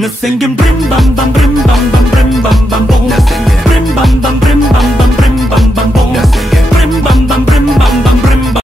Now singing brim bam bam brim